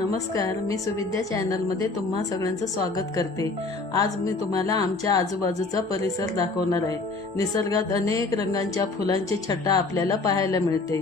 नमस्कार मी सुविद्या चॅनलमध्ये तुम्हा सगळ्यांचं स्वागत करते. आज मी तुम्हाला आमच्या आजूबाजूचा परिसर दाखवणार आहे. निसर्गात अनेक रंगांच्या फुलांची छटा आपल्याला पाहायला मिळते.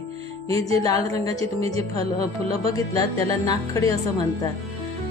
ही जी लाल रंगाची तुम्ही जी फल फुलं बघितलात त्याला नागखडी असं म्हणतात.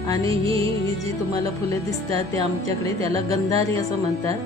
आणि ही ही जी तुम्हाला फुले दिसतात ते आमच्याकडे त्याला गंधारी असं म्हणतात.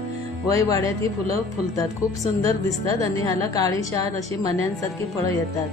वय वाड्यात ही फुलं फुलतात खूप सुंदर दिसतात आणि ह्याला काळीशार अशी मण्यांसारखी फळं येतात.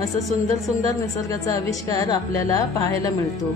असं सुंदर सुंदर निसर्गाचा आविष्कार आपल्याला पाहायला मिळतो.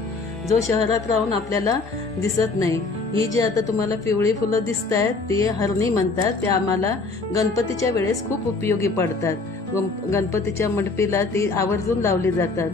जो शहरात राहून आपल्याला दिसत नाही. ही जी आता तुम्हाला पिवळी फुलं दिसत आहेत ती हरणी म्हणतात ते आम्हाला गणपतीच्या वेळेस खूप उपयोगी पडतात. गण- गणपतीच्या मंडपीला ती आवर्जून लावली जातात.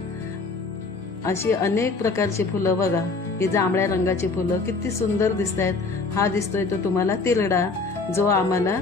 अशी अनेक प्रकारची फुलं बघा. ही जांभळ्या रंगाची फुलं किती सुंदर दिसत आहेत हा दिसतोय तो तुम्हाला तिरडा जो आम्हाला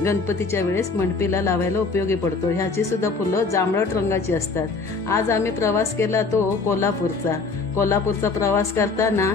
गणपतीच्या वेळेस मंडपीला लावायला उपयोगी पडतो. ह्याची सुद्धा फुलं जांभळट रंगाची असतात. आज आम्ही प्रवास केला तो कोल्हापूरचा. कोल्हापूरचा प्रवास करताना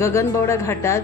गगनबावडा घाटात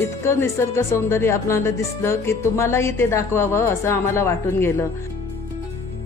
इतकं निसर्ग सौंदर्य आपल्याला दिसलं की तुम्हालाही ते दाखवावं असं आम्हाला वाटून गेलं.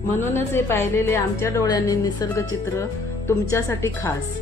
म्हणूनच हे पाहिलेले आमच्या डोळ्यांनी निसर्ग चित्र तुमच्यासाठी खास.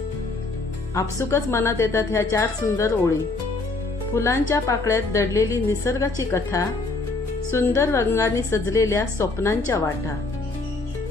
आपसुकच मनात येतात ह्या चार सुंदर ओळी. फुलांच्या पाकळ्यात दडलेली निसर्गाची कथा सुंदर रंगाने सजलेल्या स्वप्नांच्या वाटा.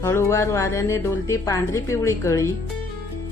हळूवार वाऱ्याने डोलती पांढरी पिवळी कळी.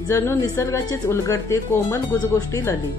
जणू निसर्गाचीच उलगडते कोमल गुजगोष्टी लली.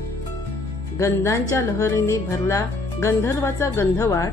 गंधांच्या लहरीने भरला गंधर्वाचा गंधवाट.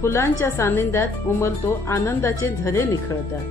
फुलांच्या सानिध्यात उमलतो आनंदाचे झरे निखळतात.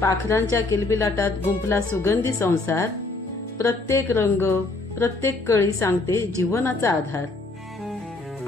पाखरांच्या किलबिलाटात गुंपला सुगंधी संसार. प्रत्येक रंग प्रत्येक कळी सांगते जीवनाचा आधार.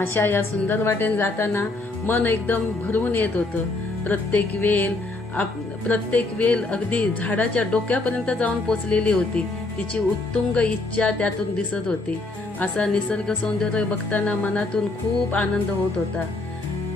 अशा या सुंदर वाटेने जाताना मन एकदम भरून येत होतं. प्रत्येक वेल आप प्रत्येक वेल अगदी झाडाच्या डोक्यापर्यंत जाऊन पोचलेली होती. तिची उत्तुंग इच्छा त्यातून दिसत होती. असा निसर्ग सौंदर्य बघताना मनातून खूप आनंद होत होता.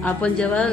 आपण जेव्हा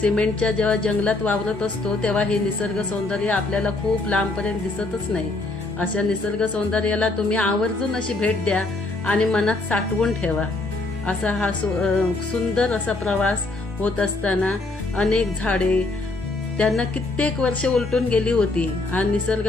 सिमेंटच्या जेव्हा जंगलात वावरत असतो तेव्हा हे निसर्ग सौंदर्य आपल्याला खूप लांबपर्यंत दिसतच नाही. अशा निसर्ग सौंदर्याला तुम्ही आवर्जून अशी भेट द्या आणि मनात साठवून ठेवा. असा हा सु सुंदर असा प्रवास होत असताना अनेक झाडे त्यांना कित्येक वर्ष उलटून गेली होती. हा निसर्ग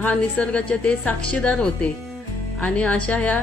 हा निसर्गाचे ते साक्षीदार होते. आणि अशा ह्या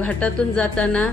घाटातून जाताना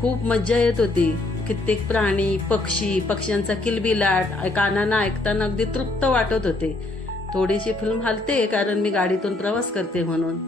खूप मज्जा येत होती. कित्येक प्राणी पक्षी पक्ष्यांचा किलबिलाट कानांना ऐकताना अगदी तृप्त वाटत होते. थोडीशी फिल्म हलते कारण मी गाडीतून प्रवास करते म्हणून.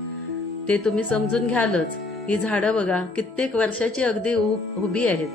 ते तुम्ही समजून घ्यालच. ही झाडं बघा कित्येक वर्षाची अगदी उभी आहेत.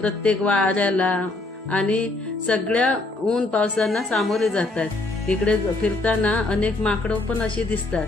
प्रत्येक वाऱ्याला आणि सगळ्या ऊन पावसांना सामोरे जातात इकडे फिरताना अनेक माकडं पण अशी दिसतात.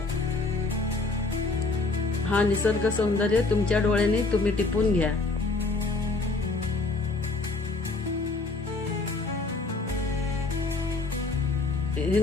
हा निसर्ग सौंदर्य तुमच्या डोळ्याने तुम्ही टिपून घ्या.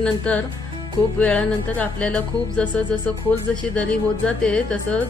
नंतर खूप वेळानंतर आपल्याला खूप जसं जसं खोल जशी दरी होत जाते तसं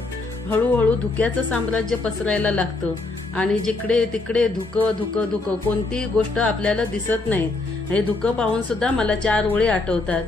हळूहळू धुक्याचं साम्राज्य पसरायला लागतं. आणि जिकडे तिकडे धुकं धुकं धुकं कोणतीही गोष्ट आपल्याला दिसत नाही. हे धुकं पाहून सुद्धा मला चार ओळी आठवतात.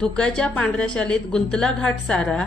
धुक्याच्या पांढऱ्या शालीत गुंतला घाट सारा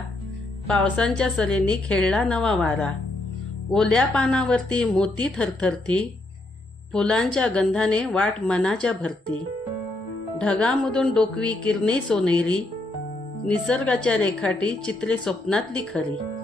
पावसांच्या सरेनी खेळला नवा वारा. ओल्या पानावरती मोती थरथरती फुलांच्या गंधाने वाट मनाच्या भरती. ढगामधून डोकवी किरणे सोनेरी निसर्गाच्या रेखाटी चित्रे स्वप्नातली खरी.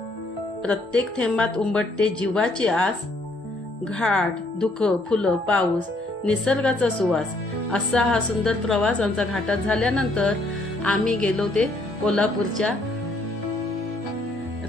प्रत्येक थेंबात उंबटते जीवाची आस. घाट दुःख फुलं पाऊस निसर्गाचा सुवास. असा हा सुंदर प्रवास आमचा घाटात झाल्यानंतर आम्ही गेलो ते कोल्हापूरच्या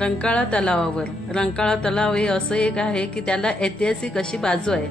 रंकाळा तलावावर. रंकाळा तलाव हे असं एक आहे की त्याला ऐतिहासिक अशी बाजू आहे.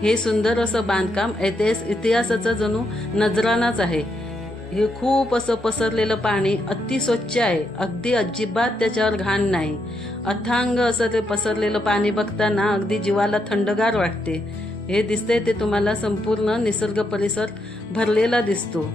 हे सुंदर असं बांधकाम ऐतिहास इतिहासाचा जणू नजरानाच आहे. हे खूप असं पसरलेलं पाणी अति स्वच्छ आहे. अगदी अजिबात त्याच्यावर घाण नाही. अथांग असं ते पसरलेलं पाणी बघताना अगदी जीवाला थंडगार वाटते. हे दिसतंय ते तुम्हाला संपूर्ण निसर्ग परिसर भरलेला दिसतो.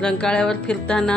रंकाळ्यावर फिरताना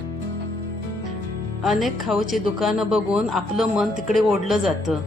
अनेक खाऊची दुकानं बघून आपलं मन तिकडे ओढलं जातं.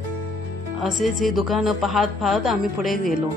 असेच ही दुकानं पाहत पाहत आम्ही पुढे गेलो.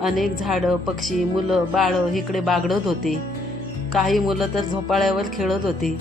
अनेक झाडं पक्षी मुलं बाळं इकडे बागडत होती. काही मुलं तर झोपाळ्यावर खेळत होती.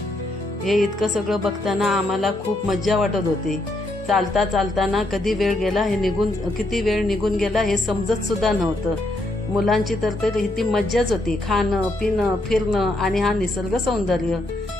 हे इतकं सगळं बघताना आम्हाला खूप मज्जा वाटत होती. चालता चालताना कधी वेळ गेला हे निघून किती वेळ निघून गेला हे समजत सुद्धा नव्हतं. मुलांची तर ते ती मज्जाच होती. खाणं पिणं फिरणं आणि हा निसर्ग सौंदर्य.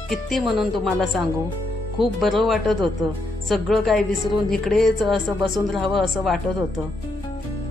किती म्हणून तुम्हाला सांगू? खूप बरं वाटत होतं. सगळं काय विसरून इकडेच असं बसून राहावं असं वाटत होतं.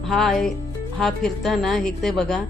हा हा फिरताना इकडे बघा.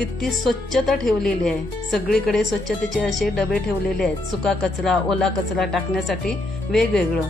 किती स्वच्छता ठेवलेली आहे. सगळीकडे स्वच्छतेचे असे डबे ठेवलेले आहेत. सुका कचरा ओला कचरा टाकण्यासाठी वेगवेगळं.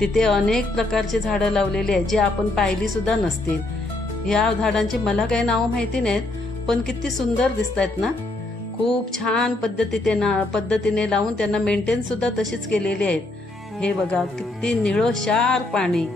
तिथे अनेक प्रकारचे झाडं लावलेली आहेत जे आपण पाहिली सुद्धा नसतील. या झाडांची मला काही नावं माहिती नाहीत पण किती सुंदर दिसत आहेत ना. खूप छान पद्धतीने ना पद्धतीने लावून त्यांना मेंटेन सुद्धा तशीच केलेली आहेत. हे बघा किती निळं शार पाणी.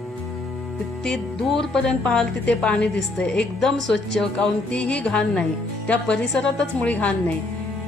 किती दूरपर्यंत पाहाल तिथे पाणी दिसतंय. एकदम स्वच्छ कोणतीही घाण नाही. त्या परिसरातच मुळी घाण नाही.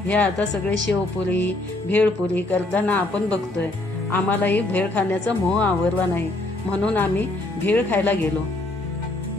हे आता सगळे शेवपुरी भेळपुरी करताना आपण बघतोय. आम्हालाही भेळ खाण्याचा मोह आवरला नाही. म्हणून आम्ही भेळ खायला गेलो.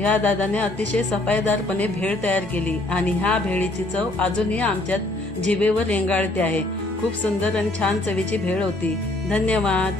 या दादाने अतिशय सफाईदारपणे भेळ तयार केली आणि ह्या भेळीची चव अजूनही आमच्यात जिभेवर रेंगाळते आहे. खूप सुंदर आणि छान चवीची भेळ होती. धन्यवाद.